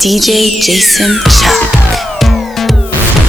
DJ Jason Chuck.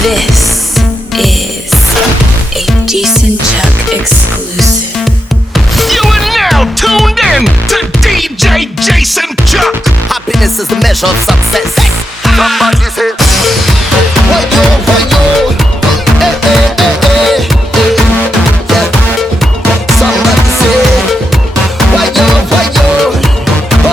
This is a Jason Chuck exclusive. You are now tuned in to DJ Jason Chuck. Happiness is the measure of success. Somebody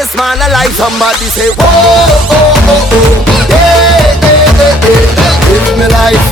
face man alive. Somebody say, oh, oh, oh, oh. yeah yeah yeah yeah, hey. Give me life,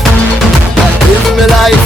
give me life.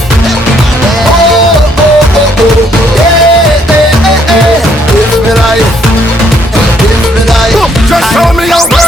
Oh, oh, oh, oh. yeah yeah yeah yeah, Give me life, give me life. Just show me your.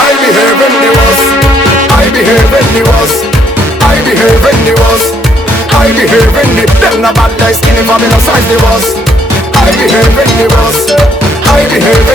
I behave in the worst. I behave in the worst. I behave in the worst. I behave in the them not bad guys, skinny for me no size the worst. I behave in the worst. I behave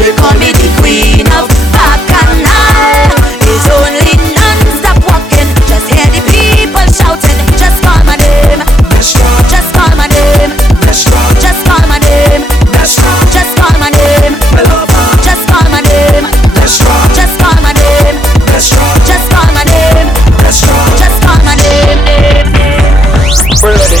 ready,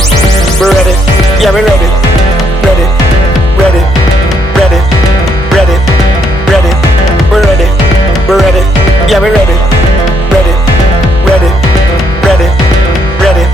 ready, yeah we ready, ready, ready, ready, ready, ready, we're ready, we're ready, yeah we ready, ready, ready, ready, ready.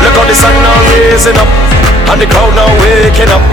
Look how the sun now raising up, and the crowd now waking up.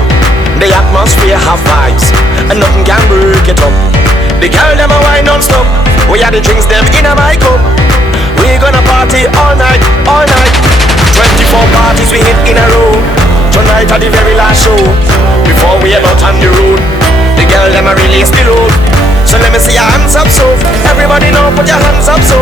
The atmosphere have vibes, and nothing can break it up. The girl them a wine non-stop. We had the drinks them in a my cup. Gonna party all night, all night. 24 parties we hit in a row. Tonight are the very last show. Before we head out on the road, the girl them a release the load. So let me see your hands up, so everybody know, put your hands up, so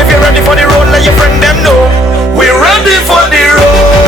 if you're ready for the road, let your friend them know. We're ready for the road.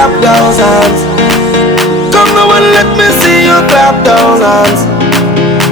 Clap those hands. Come now and let me see you clap those hands.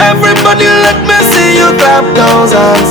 Everybody, let me see you clap those hands.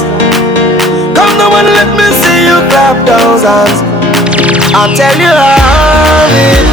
Come now and let me see you clap those hands. I'll tell you how it,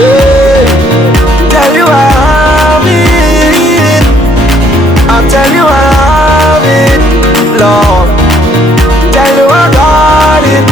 yeah. tell you how it. I'll tell you how it, Lord. Tell you I got it,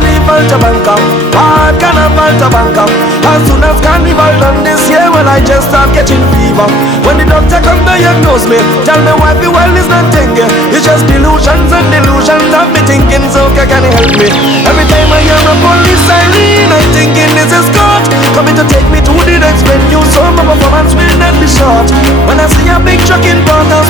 carnival tabanca, hard carnival tabanca. As soon as carnival done this year, well I just start catching fever. When the doctor come diagnose me, tell me why the world is not thinking. It's just delusions and delusions of me thinking, so can you help me? Every time I hear a police siren, I'm thinking this is God coming to take me to the next venue, so my performance will not be short. When I see a big truck in Port of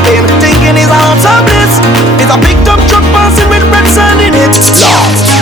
Spain, thinking it's out of bliss. It's a big dump truck passing with red sand in it.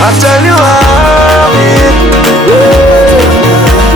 I tell you how it,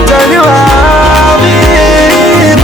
tell you how it,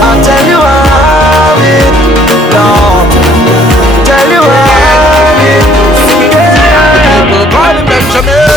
I tell you how it, Lord, tell you how it, yeah. People call him Benjamin.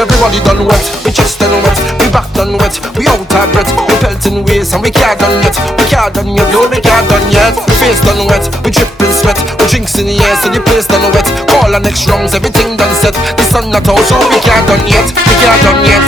Everybody done wet. We just done wet. We back done wet. We out of breath. We pelting ways and we can't done yet. We can't done yet. No, we can't done yet. We Face done wet. We dripping sweat. We drinks in the air, so the place done wet. Call our next rounds. Everything done set. The sun not out, so we can't done yet. We can't done yet.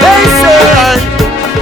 They say,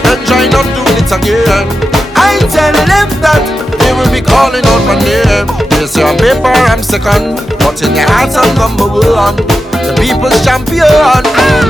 enjoy not doing it again. I telling them that they will be calling out my name. They on paper I'm second, but in their hearts I'm number one. The people's champion,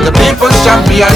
the people's champion.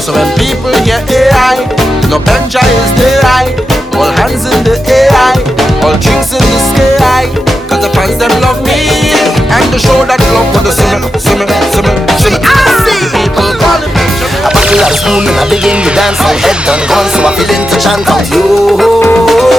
So when people hear AI, no Benja is the high. All hands in the AI, all drinks in the sky. Cause the fans them love me, and the show that love for the summer, summer, summer, summer. Ah! People calling Benjamin. A bottle of spoon and I begin to dance My head done gone so I feeling to chant out you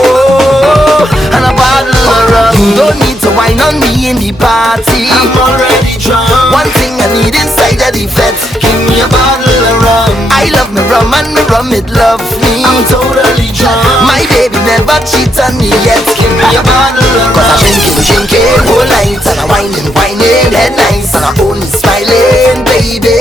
And a bottle of rum. You don't need to wine on me in the party. I'm already drunk. One thing I need inside of the fete Give me a bottle of rum. I love me rum and me rum it love me. I'm totally drunk. My baby never cheat on me yet. Give me a bottle of rum. Cause I drinking, drinking whole night. And I'm whining, whining, head nice And I'm only smiling, baby.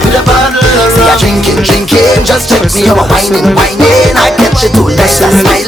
With a bottle of rum. See I drinking, drinking Just check me how I whining, whining I catch you too I'm smiling,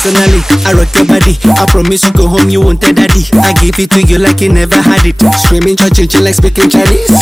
Personally, I rock your body. I promise you go home, you won't tell daddy. I give it to you like you never had it. Screaming, church, chill like speaking Chinese.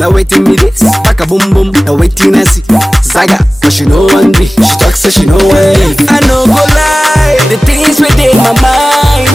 Now waiting me this, back a boom boom. Now waiting I see Zaga, but she know hungry. She talks so she know way. I know go lie, the things within my mind.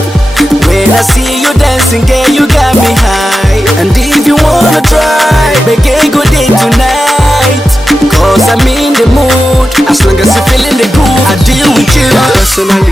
When I see you dancing, girl, you got me high. And if you wanna try, make a good day tonight. Cause I'm in the mood. As long as you're feeling the groove, I deal with you. Personally,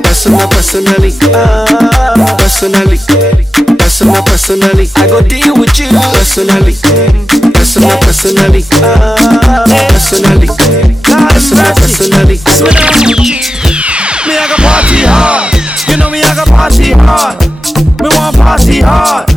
personal, personally, personally, personal, personally. I go deal with you. Personally, personal, personally, personally, personal, personally. Me I go party hard. You know me I go party hard. Me want party hard.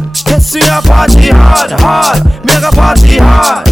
We a party hard, hard. Me I go party hard.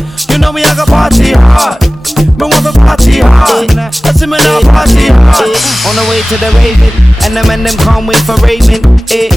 Know me I go party hard. Me want to party hard. Yes, me now party hard. On the way to the raven, and the men them can't wait for raving. Eh.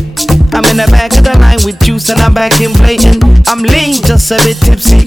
I'm in the back of the line with juice and I'm back in plating. I'm lean, just a bit tipsy,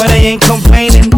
but I ain't complaining.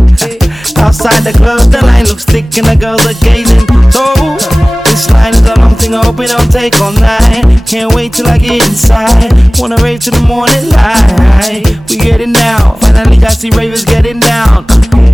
Outside the club, the line looks thick and the girls are gazing. So, a I hope it don't take all night. Can't wait till I get inside. Wanna rave to the morning light. We get it now. finally I see ravers getting down.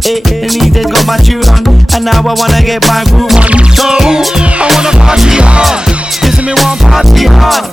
Hey, and these days got my tune on, and now I wanna get my groove on. So, I wanna party hard. This me want party hard.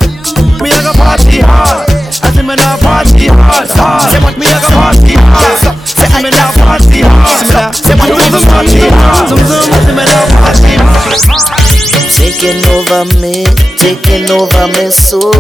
Me I go party hard. I say me now party hard, hard. Me I go party hard. Say me now party hard. Say me now party hard. Zoom zoom. Say me now party hard. Taking over me, taking over my soul.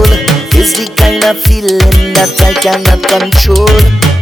Is the kind of feeling that I cannot control.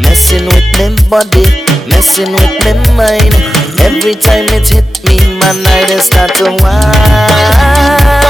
Messing with my body, messing with my mind. Every time it hit me, man, I just start to whine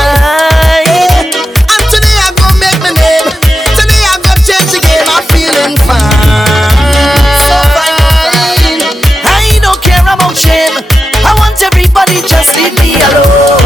Nobody just leave me alone.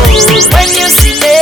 When you see me.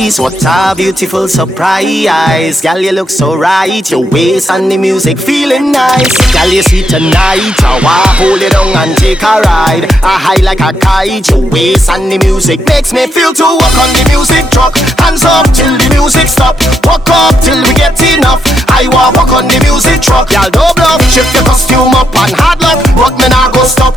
aí eyes, what a beautiful surprise. Girl, you look so right, your waist and the music feeling nice. Girl, you see tonight, I want hold it down and take a ride. I high like a kite, your waist and the music makes me feel to walk on the music truck. Hands up till the music stop. Walk up till we get enough. I want walk on the music truck. Y'all don't bluff, shift your costume up and hard luck. Rock me now go stop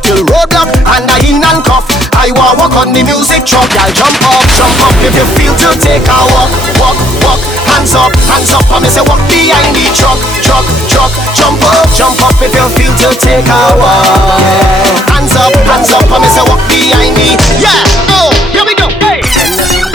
till roadblock and I in and cuff. I want walk on the music truck. Y'all jump up, jump up if you feel to take a walk, walk, walk. Hands up, hands up. I me say walk behind the truck, truck, truck. Jump up, jump up if you feel to take a walk. Hands up, hands up. I me say walk behind me. Yeah, oh, here we go.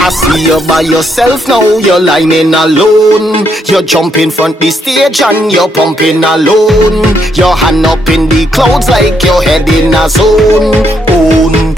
I see you by yourself now, you're lining alone. You're in front the stage and you're pumping alone. Your hand up in the clouds like your head in a zone. Own,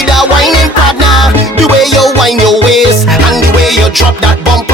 need a whining partner. The way you whine your waist and the way you drop that bumper.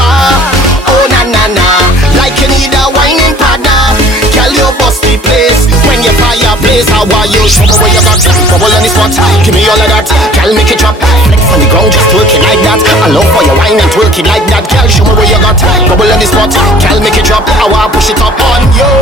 Oh na na na. Like you need a whining partner. Girl, you bust the place when you fireplace. How are you? Show me where you got bubble on the spot. Give me all of that. Girl, make it drop. Flex on the ground, just twerk it like that. I love for your wine and twerk it like that. Girl, show me where you got bubble on the spot. Girl, make it drop. I wanna push it up on you.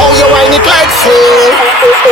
How you it like so?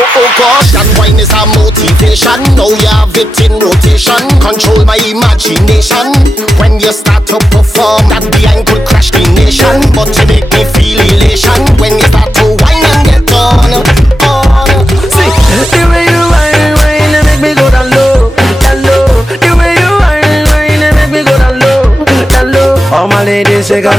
Oh, oh, oh, oh gosh, that wine is a motivation. Now you have it in rotation. Control my imagination. When you start to perform, that behind could crash the nation. But you make me feel elation when you start to wine and get on, on. See, the way you you make me go down low, down low. The way you whine, you make me go down low, down low. All my ladies shake up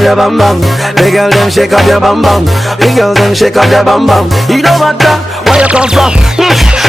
your bum bum, the girls them shake up your bum bum, big girls them shake up your bum bum. You know what the, where you come from?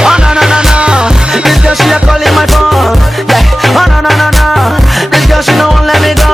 Oh no no no no, this girl she a calling my phone. Yeah, oh no no no no, this girl she no want let me go.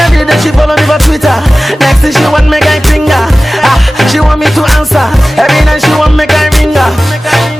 Every day she follow me for Twitter, next thing she want me guy finger. Ah, she want me to answer. Every night she want me guy ringer.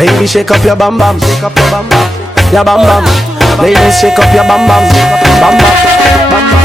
Baby, shake up your bam bam. Shake up your bam bam. Your bam bam. Baby, shake up your bam bam. Bam bam. Bam bam.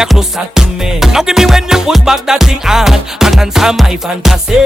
That closer to me. Now give me when you push back that thing hard and answer my fantasy.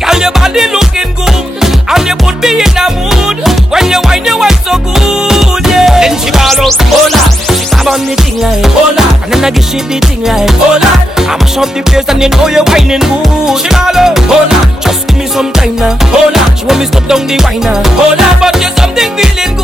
Girl, your body looking good and you put me in a mood when you wind your wine so good. Yeah. Then she ball out, oh lord. She stab on me thing like, oh lord. And then I give she the thing like, oh lord. I mash up the place and you know you whining good. She ball out, oh lord. Just give me some time now, oh lord. She want me stop down the wine now, oh lord. But you something feeling good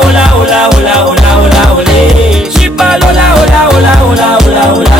ola ola ola ola ola ole. She.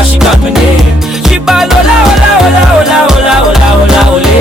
She got my name. She ball ola ola ola ola ola ola ola ole.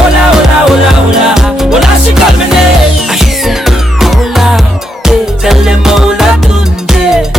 Ola ola ola. She got my name. She said tell them ola tunde,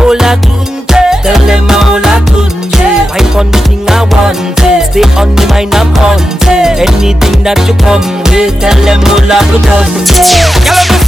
ola tunde, tell them ola tunde. Wine on the thing I want stay on the mind I'm on. Anything that you come with, tell them ola tunde. Girl, I'm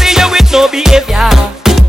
can you no behavior.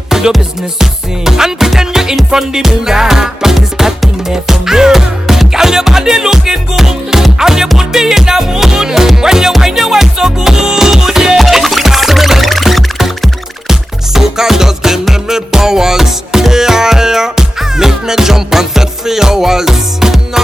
Do the business you see and pretend you're in front of the mirror. Practice that thing there for me. Girl, your body looking good and you put me in a mood when you wine your wine so good. Yeah. Soca just give me me powers. Yeah, yeah. Make me jump and fit for hours. No.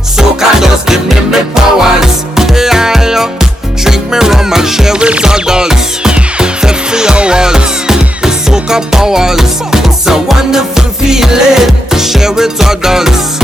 Soca just give me me powers. Yeah, yeah. Drink me rum and share with others. For hours. It's soca powers. It's a wonderful feeling to share with others.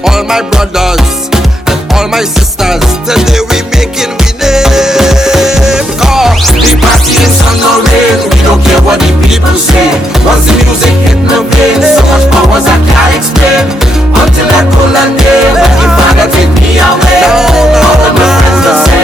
All my brothers and all my sisters. Today we making we name. Cause the party is on the rain. We don't care what the people say. Once the music hit the brain, so much powers I can't explain. Until I cool and day, when the father take me away. All of my friends the same.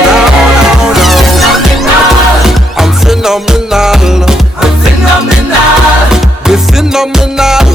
I'm phenomenal. I'm phenomenal. We're phenomenal.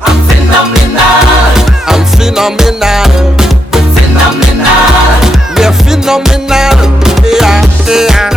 I'm phenomenal. I'm phenomenal. We're phenomenal. We're phenomenal. Yeah, yeah.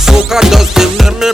Soca just give me me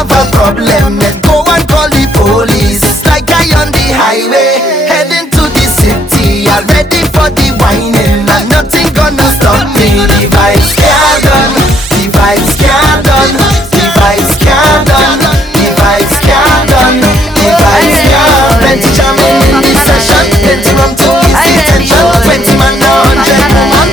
have a problem, Then go and call the police. Like I on the highway, heading to the city. I'm ready for the whining, and nothing gonna stop me.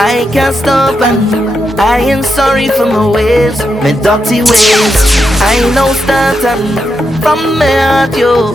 I can't stop and I am sorry for my ways, my dirty ways. I know starting from me at you.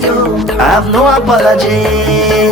I have no apology.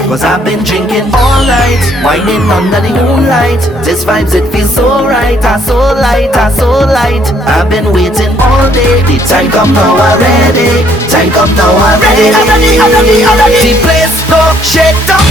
Cause I've been drinking all night, whining under the moonlight. This vibes, it feels so right, I so light, I so light. I've been waiting all day. The time come now ah, already. Time come now already. Ready, already, already, already. The place go shake down.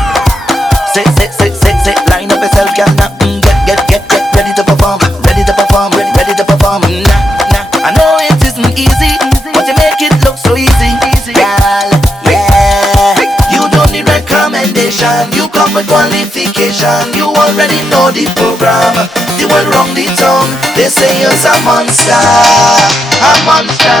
already know the program. They went wrong the tongue. they say you're a monster, a monster.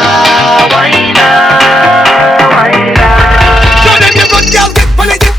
Why not? Why not? Show them the good girls get politics.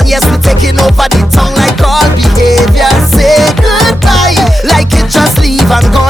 on. Yes, we're taking over the town like all behavior. Say goodbye, like it just leave and gone.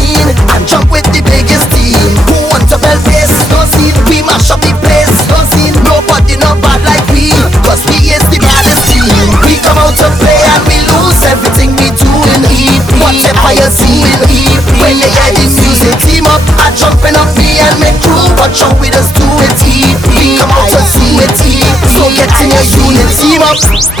Thank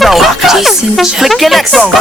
Hold on the knees now. Flick your next song.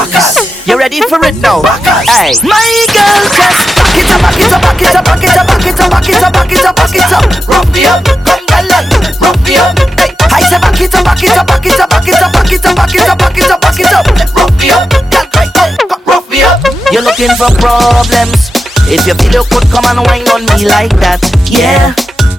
You ready for it now? Hey. My girl just back it up, back it up, back it up, back it up, back it up, back it up, back it up, back it up. Rough me up, come galant, rough me up. Hey, I say back it up, back it up, back it up, back it up, back it up, back it up, back it up, back it up. Rough me up, girl, rough me up. You're looking for problems. If your video could come and wine on me like that, yeah.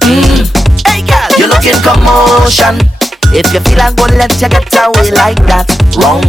Mm. Hey girl, you're looking commotion. If you feel I'm gonna let you get away like that, wrong,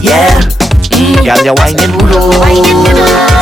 yeah. Mm. Girl, you're wining rude.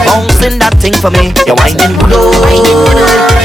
Bouncing that thing for me, you're wining rude.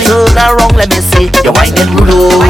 Turn around, let me see, you're wining rude.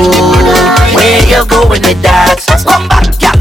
Where you going with that? Come back, girl,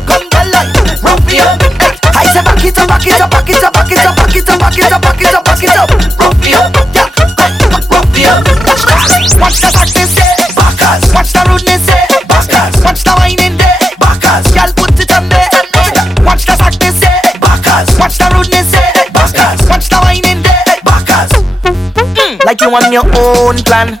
you on your own plan.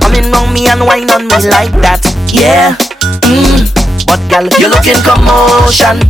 Coming on me and wine on me like that, yeah. Mm. But girl, you looking commotion.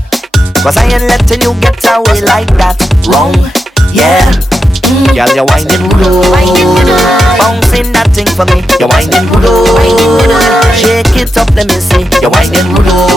Cause I ain't letting you get away like that, wrong, yeah. Mm. Girl, you're wining rude. Bouncing that thing for me, you're wining rude. Shake it up, let me see, you're wining rude.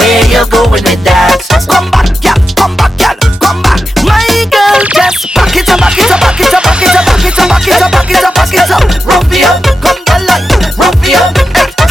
Where you going with that? Come back, Yes, back it up, back it up, back it up, back it up, back it up, back it up, back it up, back it up. Rumpia, come gallant, rumpia.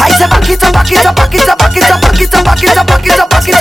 I say back it up, back it up, back it up, back it up, back it up, back it up, back it up, back it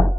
up.